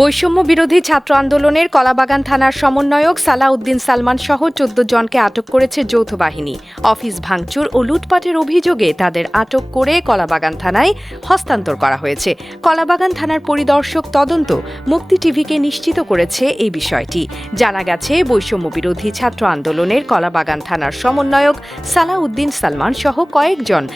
বৈষম্য বিরোধী ছাত্র আন্দোলনের কলাবাগান থানার সমন্বয়ক সালাউদ্দিন সালমান সহ চোদ্দ জনকে আটক করেছে যৌথ বাহিনী। অফিস ভাঙচুর ও লুটপাটের অভিযোগে তাদের আটক করে কলাবাগান থানায় হস্তান্তর করা হয়েছে। কলাবাগান থানার পরিদর্শক তদন্ত মুক্তি টিভিকে নিশ্চিত করেছে এই বিষয়টি। জানা গেছে, বৈষম্য বিরোধী ছাত্র আন্দোলনের কলাবাগান থানার সমন্বয়ক সালাউদ্দিন সালমান সহ কয়েকজন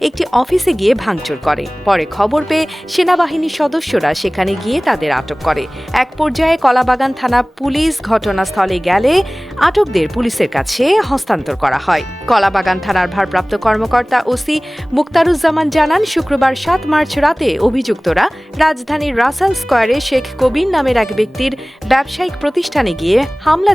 একটি অফিসে গিয়ে ভাঙচুর করে। পরে খবর পেয়ে সেনাবাহিনীর সদস্যরা সেখানে গিয়ে তাদের আটক করে। এক পর্যায়ে কলাবাগান থানা পুলিশ ঘটনাস্থলে গেলে আটকদের পুলিশের কাছে হস্তান্তর করা হয়। কলাবাগান থানার ভারপ্রাপ্ত কর্মকর্তা ওসি মুক্তারুজ্জামান জানান, শুক্রবার সাত মার্চ রাতে অভিযুক্তরা রাজধানীর রাসাল স্কোয়ারে শেখ কবির নামের এক ব্যক্তির ব্যবসায়িক প্রতিষ্ঠানে গিয়ে হামলা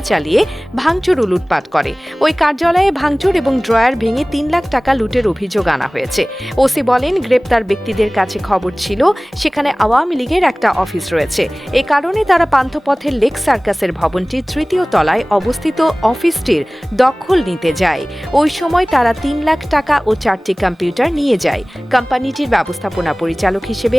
চালিয়ে ভাঙচুর লুটপাট করে। ওই কার্যালয়ে ভাঙচুর এবং ড্রয়ার ভেঙে তিন লাখ টাকা লুটের অভিযোগ আনা হয়েছে। ওসি বলেন, গ্রেপ্তার ব্যক্তিদের কাছে খবর ছিল, সেখানে আওয়ামী লীগের একটা অফিস রয়েছে। এ কারণে তারা পান্থপথের লেক সার্কাসের ভবনটির তৃতীয় তলায় অবস্থিত অফিসটির দখল নিতে যায়। ওই সময় তারা তিন লাখ টাকা ও চারটি কম্পিউটার নিয়ে যায়। কোম্পানিটির ব্যবস্থাপনা পরিচালক হিসেবে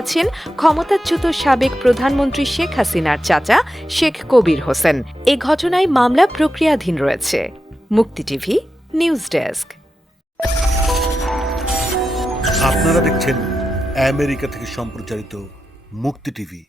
আছেন ক্ষমতাচ্যুত সাবেক প্রধানমন্ত্রী শেখ হাসিনার চাচা শেখ কবির হোসেন। এ ঘটনায় মামলা প্রক্রিয়াধীন রয়েছে। মুক্তি টিভি, নিউজ ডেস্ক। আপনারা দেখছেন আমেরিকা থেকে সম্প্রচারিত মুক্তি টিভি।